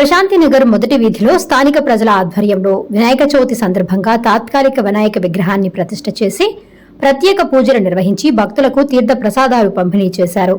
ప్రశాంతినగర్ మొదటి వీధిలో స్థానిక ప్రజల ఆధ్వర్యంలో వినాయక చవితి సందర్భంగా తాత్కాలిక వినాయక విగ్రహాన్ని ప్రతిష్ఠ చేసి ప్రత్యేక పూజలు నిర్వహించి భక్తులకు తీర్థ ప్రసాదాలు పంపిణీ చేశారు.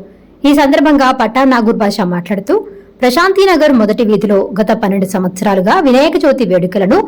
ఈ సందర్భంగా పట్టాన్ నాగూర్ భాష మాట్లాడుతూ ప్రశాంతినగర్ మొదటి వీధిలో గత పన్నెండు సంవత్సరాలుగా వినాయక చవితి వేడుకలను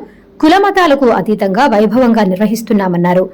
కులమతాలకు అతీతంగా వైభవంగా నిర్వహిస్తున్నామన్నారు.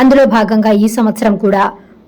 అందులో భాగంగా ఈ సంవత్సరం కూడా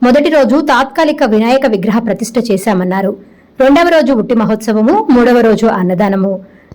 మొదటి రోజు తాత్కాలిక వినాయక విగ్రహ ప్రతిష్ఠ చేశామన్నారు. రెండవ రోజు ఉట్టి మహోత్సవము మూడవ రోజు అన్నదానము.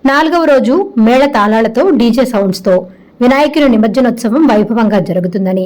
నాలుగవ రోజు మేళ తాళాలతో డీజే సౌండ్స్తో వినాయకుని నిమజ్జనోత్సవం వైభవంగా జరుగుతుందని.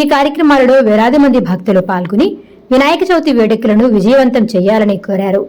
ఈ కార్యక్రమాలలో వేలాది మంది భక్తులు పాల్గొని వినాయక చవితి వేడుకలను విజయవంతం చేయాలని కోరారు.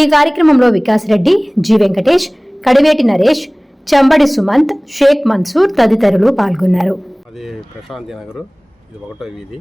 ఈ కార్యక్రమంలో వికాస్ రెడ్డి జి వెంకటేష్ కడివేటి నరేష్ చంబడి సుమంత్ షేక్ మన్సూర్ తదితరులు పాల్గొన్నారు. అది ప్రశాంతి నగరు. ఇది ఒకటో వీధి.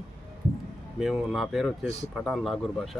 మేము నా పేరు వచ్చేసి పఠాన్ నాగూర్ భాష.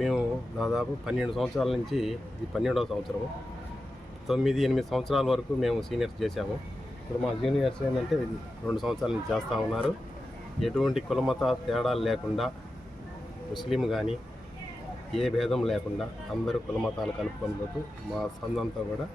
మేము దాదాపు పన్నెండు సంవత్సరాల నుంచి ఇది పన్నెండవ సంవత్సరం తొమ్మిది ఎనిమిది సంవత్సరాల వరకు మేము సీనియర్స్ చేశాము. ఇప్పుడు మా జూనియర్స్ ఏంటంటే రెండు సంవత్సరాల నుంచి చేస్తూ ఉన్నారు. ఎటువంటి కులమత తేడాలు లేకుండా ముస్లిం కానీ ఏ భేదం లేకుండా అందరూ కులమతాలు కలుపుకొని పోతూ మా సందంతా కూడా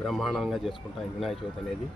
బ్రహ్మాండంగా చేసుకుంటాం వినాయక చవితి అనేది.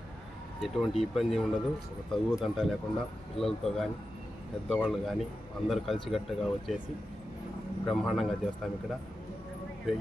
ఎటువంటి ఇబ్బంది ఉండదు. ఒక తగుతంట లేకుండా పిల్లలతో కానీ పెద్దవాళ్ళు కానీ అందరూ కలిసికట్టుగా వచ్చేసి బ్రహ్మాండంగా చేస్తాం ఇక్కడ.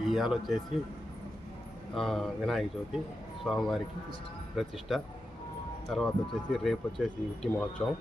ఇవాళ వచ్చేసి వినాయక చవితి స్వామివారికి ప్రతిష్ట. తర్వాత వచ్చేసి రేపు వచ్చేసి ఉట్టి మహోత్సవం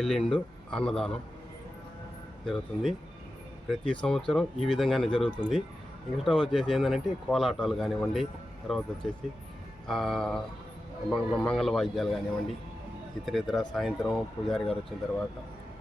ఎల్లిండు అన్నదానం జరుగుతుంది. ప్రతి సంవత్సరం ఈ విధంగానే జరుగుతుంది. ఇంకా వచ్చేసి ఏంటంటే కోలాటాలు కానివ్వండి తర్వాత వచ్చేసి మంగళ వాయిద్యాలు కానివ్వండి ఇతర ఇతర సాయంత్రం పూజారి గారు వచ్చిన తర్వాత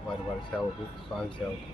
వారి వారి సేవకు స్వామి సేవకు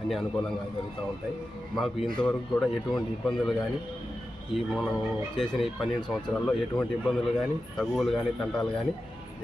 అన్నీ అనుకూలంగా జరుగుతూ ఉంటాయి. మాకు ఇంతవరకు కూడా ఎటువంటి ఇబ్బందులు కానీ ఈ మనం చేసిన ఈ పన్నెండు సంవత్సరాల్లో ఎటువంటి ఇబ్బందులు కానీ తగువులు కానీ తంటాలు కానీ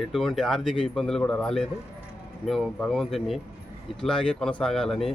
ఎటువంటి ఆర్థిక ఇబ్బందులు కూడా రాలేదు. మేము భగవంతుని ఇట్లాగే కొనసాగాలని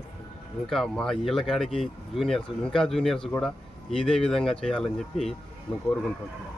ఇంకా మా ఇళ్ళకాడికి జూనియర్స్ ఇంకా జూనియర్స్ కూడా ఇదే విధంగా చేయాలని చెప్పి మేము కోరుకుంటున్నాం.